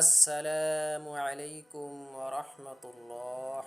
আসসালামু আলাইকুম রহমতুল্লাহ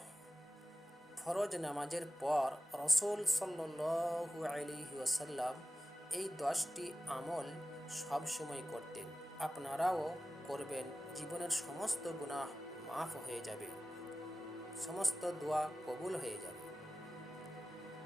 ফরজ নামাজের পর রসুল সাল্লু আলহি ওসাল্লাম এই দশটি আমল সবসময় করতেন। আপনারাও করবেন, জীবনের সমস্ত গুনাহ মাফ হয়ে যাবে, সমস্ত দোয়া কবুল হয়ে যাবে।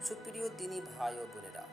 সুপ্রিয় তিনি ভাই ও বোনেরা,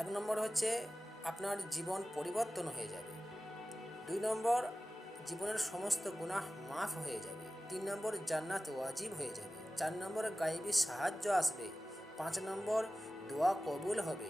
এক নম্বর হচ্ছে আপনার জীবন পরিবর্তন হয়ে যাবে। দুই নম্বর, জীবনের সমস্ত গুনাহ মাফ হয়ে যাবে। তিন নম্বর, জান্নাত ওয়াজিব হয়ে যাবে। চার নম্বর, গায়েবী সাহায্য আসবে। পাঁচ নম্বর, দোয়া কবুল হবে।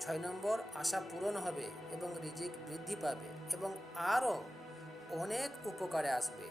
ছয় নম্বর, আশা পূরণ হবে এবং রিজিক বৃদ্ধি পাবে এবং আরও অনেক উপকারে আসবে।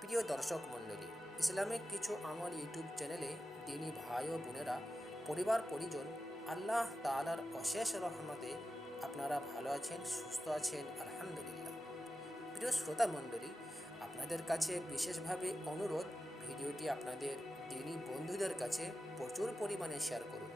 প্রিয় দর্শক মণ্ডলী ইসলামিক কিছু আমার ইউটিউব চ্যানেলে দিনী ভাই ও বোনেরা, পরিবার পরিজন, আল্লাহ তালার অশেষ রহমতে আপনারা ভালো আছেন, সুস্থ আছেন, আলহামদুলিল্লাহ। প্রিয় শ্রোতা মণ্ডলী, আপনাদের কাছে বিশেষভাবে অনুরোধ, ভিডিওটি আপনাদের দিনী বন্ধুদের কাছে প্রচুর পরিমাণে শেয়ার করুন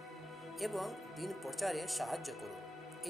এবং দিন প্রচারে সাহায্য করুন।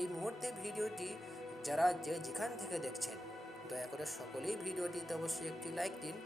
এই মুহূর্তে ভিডিওটি যারা যে যেখান থেকে দেখছেন, দয়া করে সকলেই ভিডিওটিতে অবশ্যই একটি লাইক দিন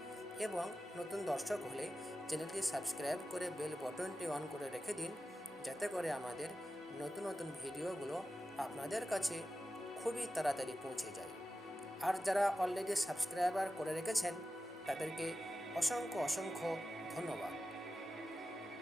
এবং নতুন দর্শক হলে চ্যানেলটি সাবস্ক্রাইব করে বেল বটনটি অন করে রেখে দিন, যাতে করে আমাদের নতুন নতুন ভিডিওগুলো আপনাদের কাছে খুবই তাড়াতাড়ি পৌঁছে যায়। আর যারা অলরেডি সাবস্ক্রাইবার করে রেখেছেন, তাদেরকে অসংখ্য অসংখ্য ধন্যবাদ।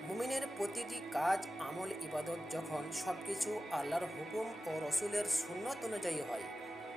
মুমিনের প্রতিটি কাজ, আমল, ইবাদত যখন সব কিছু আল্লাহর হুকুম ও রসুলের সুন্নত অনুযায়ী হয়,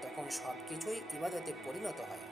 তখন সব কিছুই ইবাদতে পরিণত হয়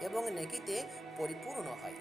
এবং নেকিতে পরিপূর্ণ হয়।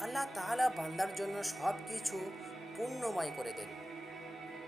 আল্লাহ তাহলা বান্দার জন্য সব কিছু পূর্ণময় করে দেন।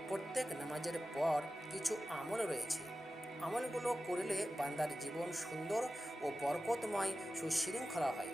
প্রত্যেক নামাজের পর কিছু আমল রয়েছে। আমলগুলো করলে বান্দার জীবন সুন্দর ও বরকতময় সুশৃঙ্খলা হয়।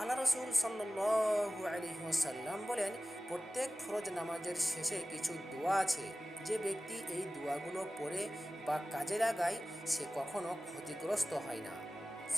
আল্লাহ রসুল সাল্লু আলহিহাসাল্লাম বলেন, প্রত্যেক ফরজ নামাজের শেষে কিছু দোয়া আছে। যে ব্যক্তি এই দোয়াগুলো পড়ে বা কাজে লাগায়, সে কখনো ক্ষতিগ্রস্ত হয় না।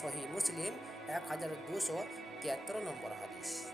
সহি মুসলিম এক হাজার দুশো তিয়াত্তর নম্বর হাদিস।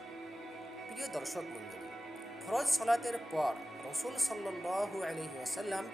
প্রিয় দর্শক মণ্ডলী, ফরজ সলাতের পর রসুল সাল্লু আলহি আসাল্লাম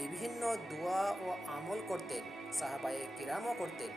বিভিন্ন দোয়া ও আমল করতেন, সাহাবায়ে কিরামও করতেন।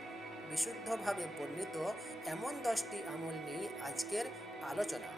বিশুদ্ধভাবে বর্ণিত এমন দশটি আমল নিয়ে আজকের আলোচনা।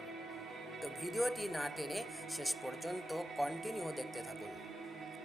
তো ভিডিওটি না টেনে শেষ পর্যন্ত কন্টিনিউ দেখতে থাকুন।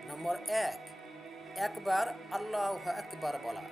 নম্বর এক, একবার আল্লাহ একবার বলা।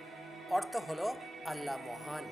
অর্থ হলো আল্লাহ মহান।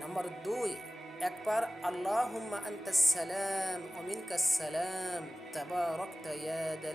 নম্বর দুই একবার, আল্লাহুম্মা আনতাস সালাম ওয়া মিনকাস সালাম, তাবারাকতা ইয়া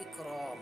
ইকরাম।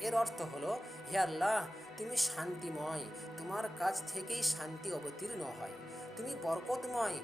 এর অর্থ হলো, হে আল্লাহ, তুমি শান্তিময়, তোমার কাছ থেকেই শান্তি অবতীর্ণ হয়। তুমি বরকতময়,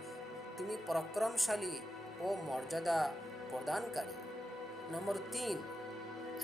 তুমি পরাক্রমশালী ও মর্যাদা প্রদানকারী। নম্বর তিন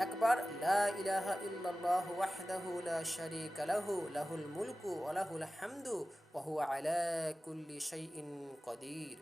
একবার লা ইলাহা ইল্লাল্লাহ ওয়াহদাহু লা শারীকা লাহু, লাহুল মুলকু ওয়া লাহুল হামদু ওয়া হুয়া আলা কুল্লি শাইইন কদির।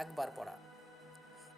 একবার পড়া।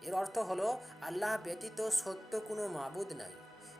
এর অর্থ হলো, আল্লাহ ব্যতীত সত্য কোনো মাবুদ নাই।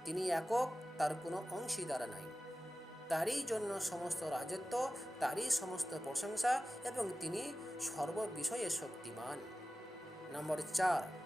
তিনি একক, তার কোনো অংশীদার নাই। তারই জন্য সমস্ত রাজত্ব, তারই সমস্ত প্রশংসা এবং তিনি সর্ববিষয়ে শক্তিমান। নম্বর চার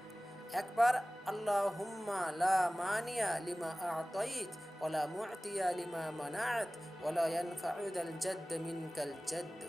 একবার আল্লাহ হুম্মা লা মানিয়া লিমা আতাইত ওলা মুআতিয়া লিমা মানাত ওলা ইয়ানফাউদাল জাদ্দ মিনকাল জাদ্দ।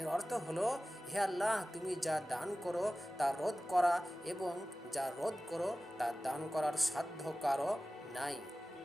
এর অর্থ হলো, হে আল্লাহ, তুমি যা দান করো, তা রোধ করা এবং যা রোধ করো, তা দান করার সাধ্য কারও নাই।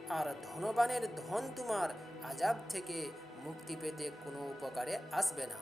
আর ধনবানের ধন তোমার আজাব থেকে মুক্তি পেতে কোনো উপকারে আসবে না।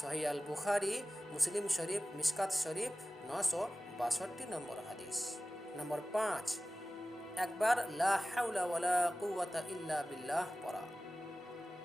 সহিয়াল বুখারি মুসলিম শরীফ মিসকাত শরীফ, নশো বাষট্টি নম্বর হাদিস। নম্বর পাঁচ, একবার লা ইল্লা বিল্লাহ পড়া।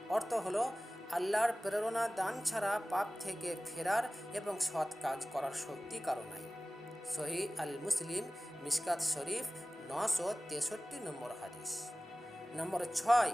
অর্থ হলো, আল্লাহর প্রেরণা দান ছাড়া পাপ থেকে ফেরার এবং সৎ কাজ করার শক্তি কারও নাই। সহি আল মুসলিম মিসকাত শরীফ, নশো তেষট্টি নম্বর হাদিস। নম্বর ছয়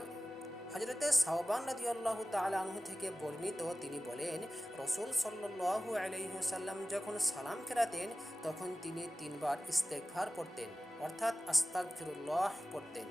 হজরতে সাহবান নদী আল্লাহ তালু থেকে বর্ণিত তিনি বলেন, রসুল সাল্লু আলহিহসাল্লাম যখন সালাম ফেরাতেন, তখন তিনি তিনবার ইস্তেকভার পড়তেন, অর্থাৎ আস্তাক ফিরুল্লাহ পড়তেন।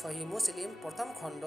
সহি মুসলিম প্রথম খণ্ড,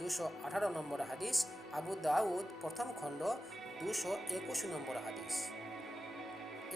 দুশো আঠারো নম্বর হাদিস, আবু দাউদ প্রথম খণ্ড, দুশো একুশ নম্বর হাদিস।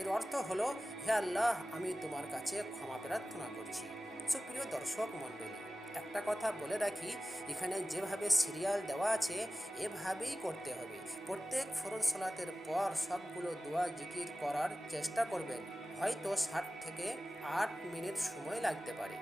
এর অর্থ হলো, হে আল্লাহ, আমি তোমার কাছে ক্ষমা প্রার্থনা করছি। সুপ্রিয় দর্শক মণ্ডলী একটা কথা বলে রাখি, এখানে যেভাবে সিরিয়াল দেওয়া আছে, এভাবেই করতে হবে। প্রত্যেক ফরজ সালাতের পর সবগুলো দোয়া জিকির করার চেষ্টা করবেন। হয়তো ষাট থেকে আট মিনিট সময় লাগতে পারে।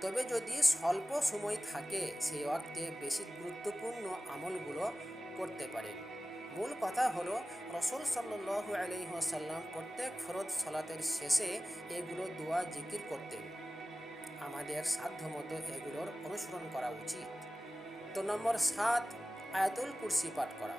তবে যদি স্বল্প সময় থাকে, সেই ওয়াক্তে বেশি গুরুত্বপূর্ণ আমলগুলো করতে পারেন। মূল কথা হলো, রসুল সাল্লু প্রত্যেক ফরজ সলাতের শেষে এগুলো দোয়া জিকির করতেন। আমাদের সাধ্যমতো এগুলোর অনুসরণ করা উচিত। তো নম্বর সাত, আয়াতুল কুরসি পাঠ করা।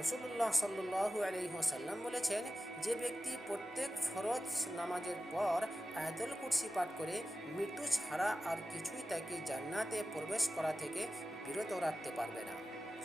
রসুল্লাহ সাল্লু আলহিহাসাল্লাম বলেছেন, যে ব্যক্তি প্রত্যেক ফরজ নামাজের পর আয়াতুল কুরসি পাঠ করে, মৃত্যু ছাড়া আর কিছুই তাকে জান্নাতে প্রবেশ করা থেকে বিরত রাখতে পারবে না।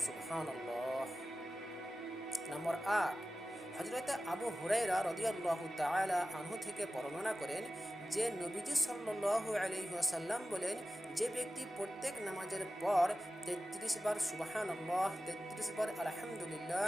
সুবহানাল্লাহ। নম্বর আট হজরত আবু হুরাইরা রদিয়াল্লাহ তালা আনহু থেকে বর্ণনা করেন যে নবীজি সাল্লু আলহিহাসাল্লাম বলেন, যে ব্যক্তি প্রত্যেক নামাজের পর তেত্রিশ বার সুবাহান আল্লাহ তেত্রিশ বার আলহামদুলিল্লাহ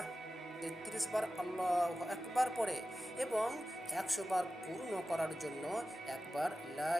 তেত্রিশ বার আল্লাহ একবার পরে এবং একশো বার পূর্ণ করার জন্য একবার লা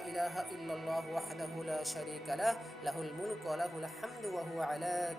লাহুল মুলক আলা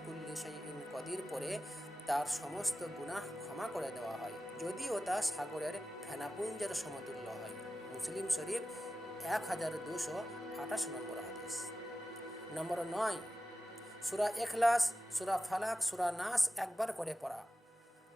কদির পরে তার সমস্ত গুনাহ ক্ষমা করে দেওয়া হয়। যদিও তা সাগরের ফেনাপুঞ্জের সমতুল্য হয়। মুসলিম শরীফ এক হাজার দুশো আঠাশ নম্বর হাদিস। নম্বর নয়, সুরা এখলাস সুরা ফালাক, সুরা নাস একবার করে পড়া।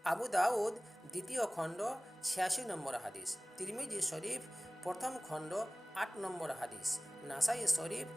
আবু দাউদ, দ্বিতীয় খণ্ড, ছিয়াশি নম্বর হাদিস। তিরমিজি শরীফ, প্রথম খণ্ড, আট নম্বর হাদিস। নাসাই শরীফ,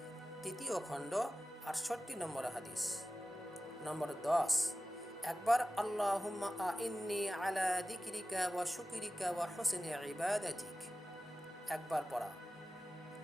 তৃতীয় খণ্ড, আটষট্টি নম্বর হাদিস। নম্বর দশ। একবার আল্লাহুম্মা আইন্নি আলা দিকরিকা ওয়া শুকরিকা ওয়া হুসনি ইবাদাতিক। একবার পড়া।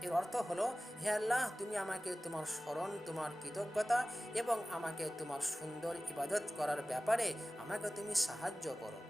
এর অর্থ হলো, হে আল্লাহ, তুমি আমাকে তোমার স্মরণ, তোমার কৃতজ্ঞতা এবং আমাকে তোমার সুন্দর ইবাদত করার ব্যাপারে আমাকে তুমি সাহায্য করো।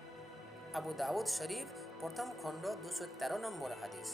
আবু দাউদ শরীফ, প্রথম খণ্ড, দুশো তেরো নম্বর হাদিস।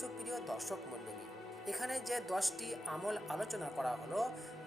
সুপ্রিয় দর্শক মণ্ডলী, এখানে যে দশটি আমল আলোচনা করা হলো,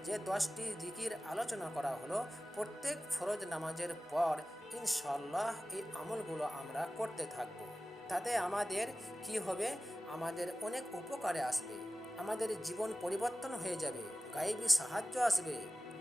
যে দশটি দিকির আলোচনা করা হলো, প্রত্যেক ফরজ নামাজের পর ইনশাল্লাহ এই আমলগুলো আমরা করতে থাকব। তাতে আমাদের কি হবে? আমাদের অনেক উপকারে আসবে। আমাদের জীবন পরিবর্তন হয়ে যাবে। গায়েবী সাহায্য আসবে।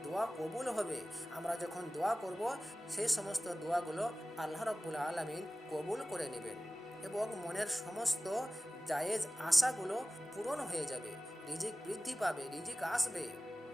দোয়া কবুল হবে। আমরা যখন দোয়া করব, সেই সমস্ত দোয়াগুলো আল্লাহ রব্বুল আলমিন কবুল করে নেবেন এবং মনের সমস্ত জায়েজ আশাগুলো পূরণ হয়ে যাবে। রিজিক বৃদ্ধি পাবে, রিজিক আসবে।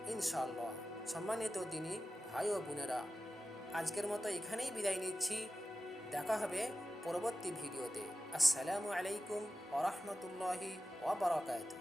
ইনশাল্লাহ সম্মানিত তিনি ভাই ও বোনেরা, আজকের মতো এখানেই বিদায় নিচ্ছি। দেখা হবে পরবর্তী ভিডিওতে। আসসালামু আলাইকুম ওরহমতুল্লাহি ওবরাকাতুহ